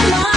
la